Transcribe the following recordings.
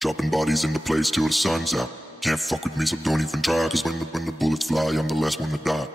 Dropping bodies in the place till the sun's out. Can't fuck with me, so don't even try. Cause when the, when the bullets fly, I'm the last one to die.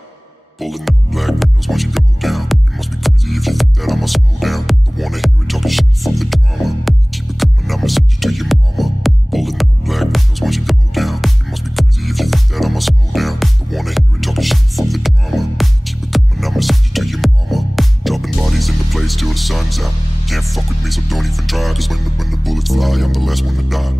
Pulling up black windows once you go down. You must be crazy if you think that I'ma slow down. Don't wanna hear it talking shit, fuck the drama. You keep it coming, I'ma send you to your mama. Pulling up black windows once you go down. You must be crazy if you think that I'ma slow down. Don't wanna hear it talking shit, fuck the drama. You keep it coming, I'ma send you to your mama. Dropping bodies in the place till the sun's out. Can't fuck with me, so don't even try. Cause when the, when the bullets fly, I'm last one to die.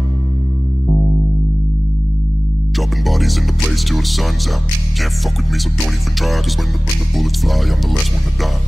Dropping bodies in the place till the sun's out. Can't fuck with me, so don't even try. Cause when the, when the bullets fly, I'm the last one to die.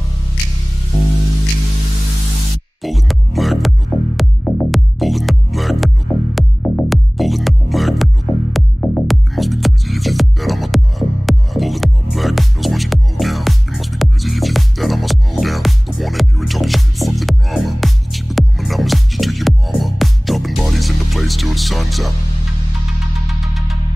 Pulling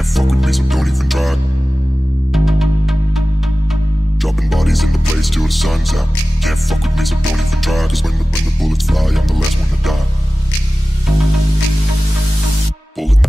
Can't fuck with me, so don't even try. Dropping bodies in the place till the sun's out. Can't fuck with me, so don't even try. Cause when the, when the bullets fly, I'm the last one to die. Pulling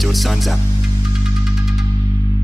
till the sun's out.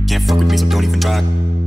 Can't fuck with me, so don't even try.